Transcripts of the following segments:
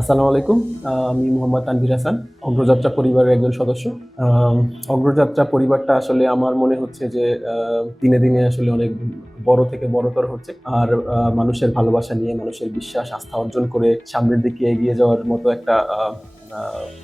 আসসালামু আলাইকুম। আমি মোহাম্মদ তানভীর হাসান, অগ্রযাত্রা পরিবারের একজন সদস্য। অগ্রযাত্রা পরিবারটা আসলে আমার মনে হচ্ছে যে দিনে দিনে আসলে অনেক বড় থেকে বড়তর হচ্ছে। আর মানুষের ভালোবাসা নিয়ে, মানুষের বিশ্বাস, আস্থা অর্জন করে সামনের দিকে এগিয়ে যাওয়ার মতো একটা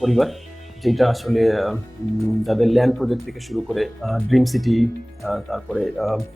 পরিবার। যেটা আসলে তাদের ল্যান্ড প্রজেক্ট থেকে শুরু করে ড্রিম সিটি তারপরে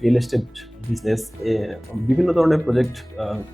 রিয়েল এস্টেট বিজনেস বিভিন্ন ধরনের প্রজেক্ট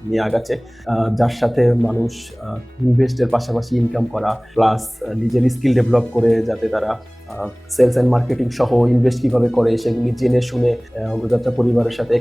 নিয়ে আগাচ্ছে। যার সাথে মানুষ ইনভেস্টের পাশাপাশি ইনকাম করা প্লাস নিজের স্কিল ডেভেলপ করে যাতে তারা সেলস অ্যান্ড মার্কেটিং সহ ইনভেস্ট কীভাবে করে সেগুলি জেনে শুনে অগ্রযাত্রা পরিবারের সাথে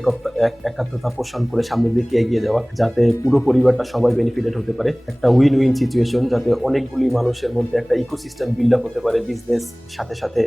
একাত্মতা পোষণ করে সামনের দিকে এগিয়ে যাওয়া, যাতে পুরো পরিবারটা সবাই বেনিফিটেড হতে পারে। একটা উইন উইন সিচুয়েশন যাতে অনেকগুলি মানুষের মধ্যে একটা ইকোসিস্টেম বিল্ড আপ হতে পারে বিজনেস সাথে সাথে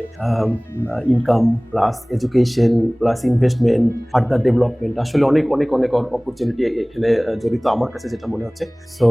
income plus education plus investment further development আসলে অনেক অনেক অনেক অপরচুনিটি এখানে জড়িত আমার কাছে যেটা মনে হচ্ছে। So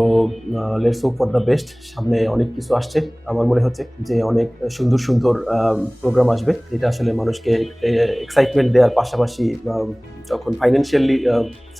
let's hope for the best সামনে অনেক কিছু আসছে। আমার মনে হচ্ছে যে অনেক সুন্দর সুন্দর প্রোগ্রাম আসবে। এটা আসলে মানুষকে এক্সাইটমেন্ট দেওয়ার পাশাপাশি যখন ফাইন্যান্সিয়ালি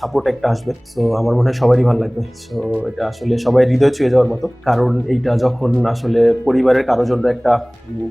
সাপোর্ট একটা আসবে। সো আমার মনে হয় সবারই ভালো লাগবে। সো এটা আসলে সবাই হৃদয় ছুঁয়ে যাওয়ার মতো। কারণ এইটা যখন আসলে পরিবারের কারোর জন্য একটা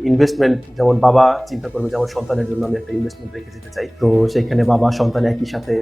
ইনভেস্টমেন্ট যেমন বাবা চিন্তা করবে যেমন সন্তানের জন্য আমি একটা ইনভেস্টমেন্ট রেখে যেতে চাই। তো সেখানে বাবা, সন্তান একই সাথে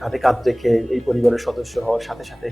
কাঁধে কাঁধ রেখে এই পরিবারের সদস্য হওয়ার সাথে সাথে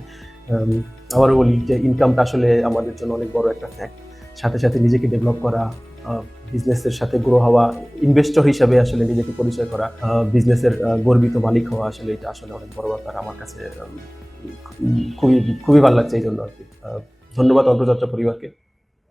আবারও বলি যে ইনকামটা আসলে আমাদের জন্য অনেক বড় একটা ফ্যাক্ট সাথে সাথে নিজেকে ডেভেলপ করা বিজনেসের সাথে গ্রো হওয়া ইনভেস্টর হিসাবে আসলে নিজেকে পরিচয় করা বিজনেসের গর্বিত মালিক হওয়া আসলে এটা আসলে অনেক বড় ব্যাপার আমার কাছে খুবই খুবই ভালো লাগছে এই জন্য আর কি। ধন্যবাদ অগ্রযাত্রা পরিবারকে।